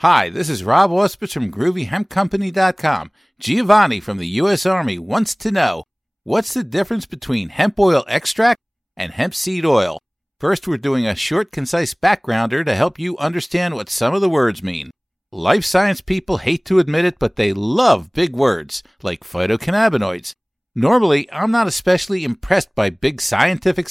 Hi, this is Rob Auspitz from GroovyHempCompany.com. Giovanni from the U.S. Army wants to know what's the difference between hemp oil extract and hemp seed oil? First, we're doing a short, concise backgrounder to help you understand what some of the words mean. Life science people hate to admit it, but they love big words like phytocannabinoids. Normally, I'm not especially impressed by big scientific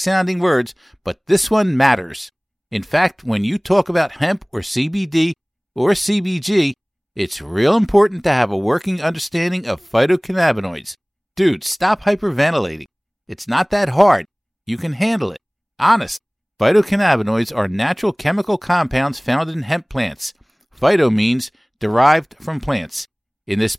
sounding words, but this one matters. In fact, when you talk about hemp or CBD or CBG, it's real important to have a working understanding of phytocannabinoids. Dude, stop hyperventilating. It's not that hard. You can handle it. Honest. Phytocannabinoids are natural chemical compounds found in hemp plants. Phyto means derived from plants. In this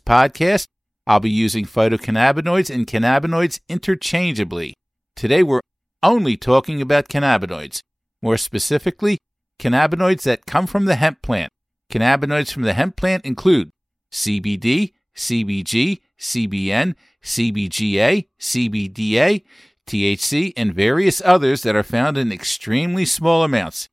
podcast, I'll be using phytocannabinoids and cannabinoids interchangeably. Today, we're only talking about cannabinoids. More specifically, cannabinoids that come from the hemp plant. Cannabinoids from the hemp plant include CBD, CBG, CBN, CBGA, CBDA, THC, and various others that are found in extremely small amounts.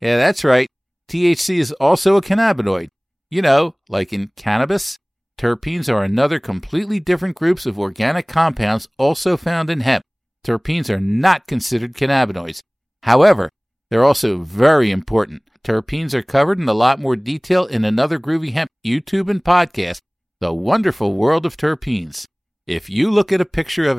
Yeah, that's right. THC is also a cannabinoid. You know, like in cannabis. Terpenes are another completely different groups of organic compounds also found in hemp. Terpenes are not considered cannabinoids. However, they're also very important. Terpenes are covered in a lot more detail in another Groovy Hemp YouTube and podcast, The Wonderful World of Terpenes. If you look at a picture of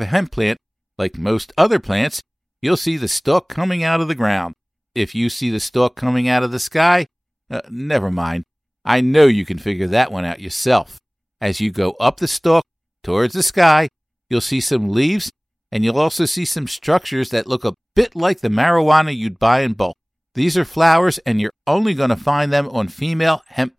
a hemp plant, like most other plants, you'll see the stalk coming out of the ground. If you see the stalk coming out of the sky, uh, never mind. I know you can figure that one out yourself. As you go up the stalk towards the sky, you'll see some leaves, and you'll also see some structures that look a bit like the marijuana you'd buy in bulk. These are flowers, and you're only going to find them on female hemp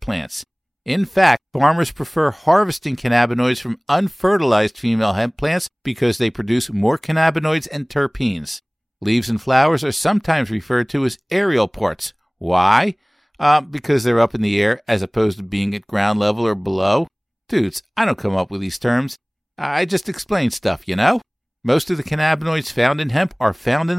plants. In fact, farmers prefer harvesting cannabinoids from unfertilized female hemp plants because they produce more cannabinoids and terpenes. Leaves and flowers are sometimes referred to as aerial parts. Why? Uh, because they're up in the air as opposed to being at ground level or below. Dudes, I don't come up with these terms. I just explain stuff, you know? Most of the cannabinoids found in hemp are found in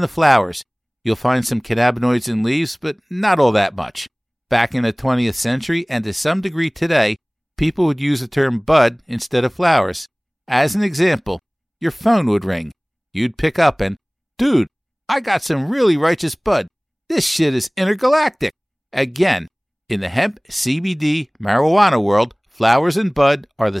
the flowers. You'll find some cannabinoids in leaves, but not all that much. Back in the 20th century, and to some degree today, people would use the term bud instead of flowers. As an example, your phone would ring. You'd pick up and, dude, I got some really righteous bud. This shit is intergalactic. Again, in the hemp, CBD, marijuana world, flowers and bud are the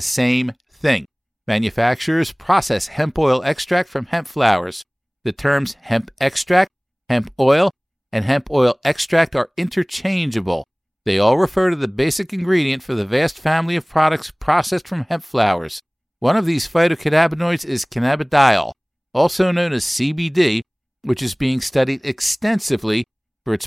same thing. Manufacturers process hemp oil extract from hemp flowers. The terms hemp extract hemp oil, and hemp oil extract are interchangeable. They all refer to the basic ingredient for the vast family of products processed from hemp flowers. One of these phytocannabinoids is cannabidiol, also known as CBD, which is being studied extensively for its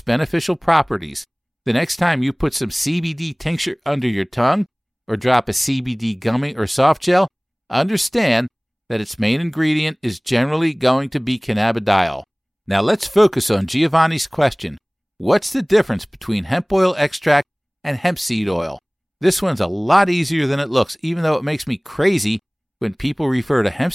beneficial properties. The next time you put some CBD tincture under your tongue or drop a CBD gummy or soft gel, understand that its main ingredient is generally going to be cannabidiol. Now let's focus on Giovanni's question. What's the difference between hemp oil extract and hemp seed oil? This one's a lot easier than it looks, even though it makes me crazy when people refer to hemp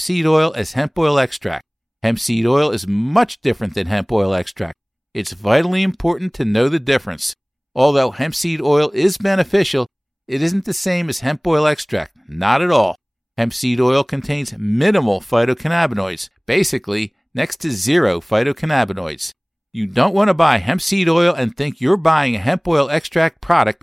seed oil as hemp oil extract. Hemp seed oil is much different than hemp oil extract. It's vitally important to know the difference. Although hemp seed oil is beneficial, it isn't the same as hemp oil extract. Not at all. Hemp seed oil contains minimal phytocannabinoids. Basically, next to zero phytocannabinoids. You don't want to buy hemp seed oil and think you're buying a hemp oil extract product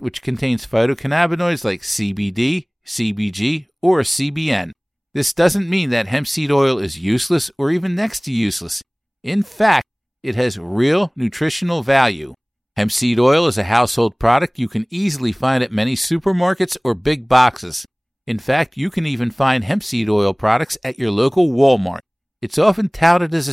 which contains phytocannabinoids like CBD, CBG, or CBN. This doesn't mean that hemp seed oil is useless or even next to useless. In fact, it has real nutritional value. Hemp seed oil is a household product you can easily find at many supermarkets or big boxes. In fact, you can even find hemp seed oil products at your local Walmart. It's often touted as a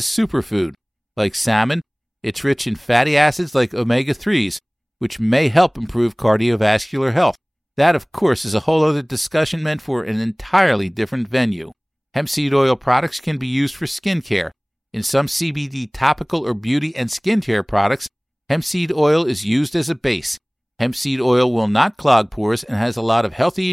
superfood. Like salmon, it's rich in fatty acids like omega 3s, which may help improve cardiovascular health. That, of course, is a whole other discussion meant for an entirely different venue. Hemp seed oil products can be used for skincare. In some CBD topical or beauty and skincare products, hemp seed oil is used as a base. Hemp seed oil will not clog pores and has a lot of healthy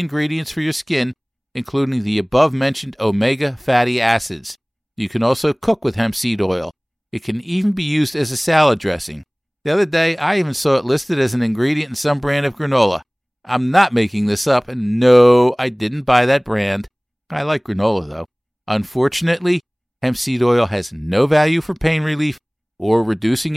ingredients for your skin, including the above mentioned omega fatty acids. You can also cook with hemp seed oil. It can even be used as a salad dressing. The other day, I even saw it listed as an ingredient in some brand of granola. I'm not making this up, and no, I didn't buy that brand. I like granola though. Unfortunately, hemp seed oil has no value for pain relief or reducing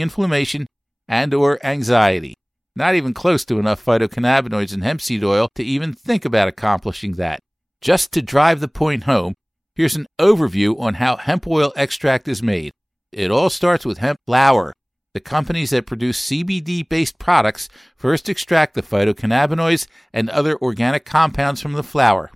inflammation and or anxiety. Not even close to enough phytocannabinoids in hemp seed oil to even think about accomplishing that. Just to drive the point home, here's an overview on how hemp oil extract is made. It all starts with hemp flower. The companies that produce CBD based products first extract the phytocannabinoids and other organic compounds from the flower.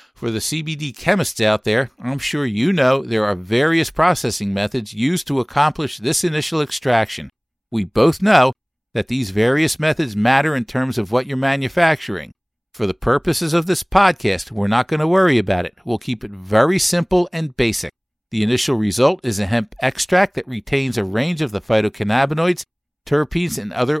For the CBD chemists out there, I'm sure you know there are various processing methods used to accomplish this initial extraction. We both know that these various methods matter in terms of what you're manufacturing. For the purposes of this podcast, we're not going to worry about it. We'll keep it very simple and basic. The initial result is a hemp extract that retains a range of the phytocannabinoids, terpenes, and other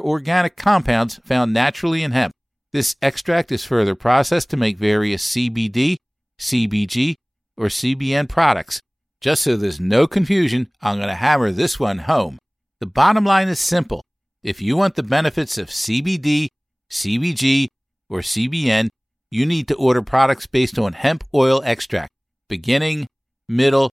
organic compounds found naturally in hemp. This extract is further processed to make various CBD, CBG, or CBN products. Just so there's no confusion, I'm going to hammer this one home. The bottom line is simple. If you want the benefits of CBD, CBG, or CBN, you need to order products based on hemp oil extract. Beginning, middle,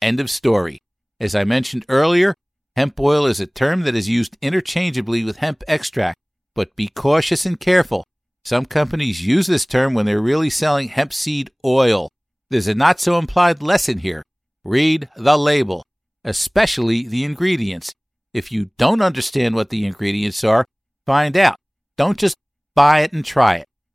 end of story. As I mentioned earlier, hemp oil is a term that is used interchangeably with hemp extract, but be cautious and careful. Some companies use this term when they're really selling hemp seed oil. There's a not so implied lesson here. Read the label, especially the ingredients. If you don't understand what the ingredients are, find out. Don't just buy it and try it.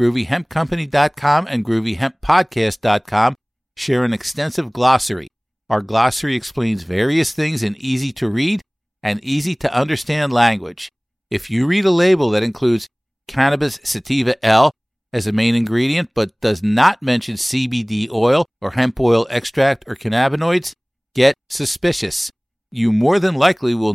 GroovyHempCompany.com and GroovyHempPodcast.com share an extensive glossary. Our glossary explains various things in easy to read and easy to understand language. If you read a label that includes cannabis sativa L as a main ingredient, but does not mention CBD oil or hemp oil extract or cannabinoids, get suspicious. You more than likely will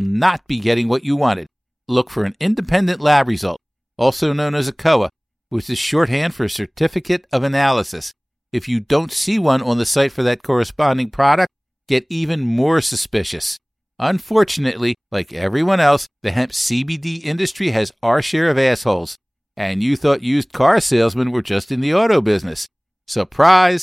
not be getting what you wanted. Look for an independent lab result, also known as a COA, which is shorthand for Certificate of Analysis. If you don't see one on the site for that corresponding product, get even more suspicious. Unfortunately, like everyone else, the hemp CBD industry has our share of assholes and you thought used car salesmen were just in the auto business. Surprise,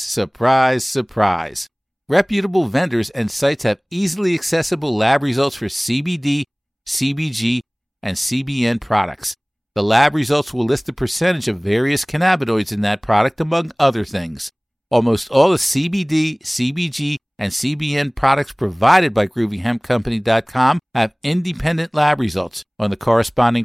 surprise, surprise. Reputable vendors and sites have easily accessible lab results for CBD, CBG, and CBN products. The lab results will list the percentage of various cannabinoids in that product, among other things. Almost all the CBD, CBG, and CBN products provided by GroovyHempCompany.com have independent lab results. On the corresponding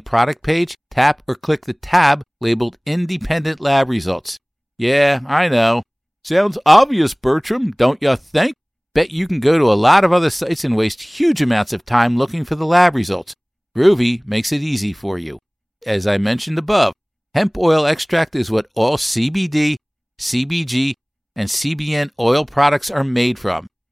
product page, tap or click the tab labeled Independent Lab Results. Yeah, I know. Sounds obvious, Bertram, don't you think? Bet you can go to a lot of other sites and waste huge amounts of time looking for the lab results. Groovy makes it easy for you. As I mentioned above, hemp oil extract is what all CBD, CBG, and CBN oil products are made from.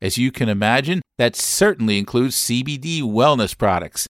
As you can imagine, that certainly includes CBD wellness products.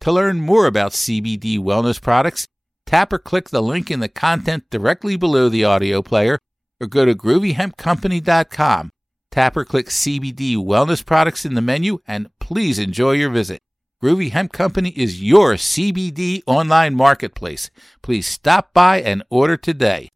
To learn more about CBD wellness products, tap or click the link in the content directly below the audio player or go to groovyhempcompany.com. Tap or click CBD wellness products in the menu and please enjoy your visit. Groovy Hemp Company is your CBD online marketplace. Please stop by and order today.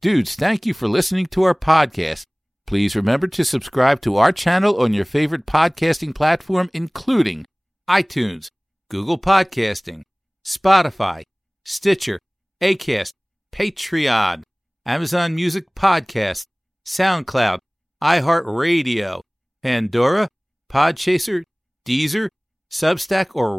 Dudes, thank you for listening to our podcast. Please remember to subscribe to our channel on your favorite podcasting platform, including iTunes, Google Podcasting, Spotify, Stitcher, Acast, Patreon, Amazon Music Podcast, SoundCloud, iHeartRadio, Pandora, Podchaser, Deezer, Substack, or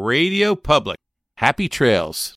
Radio Public. Happy trails.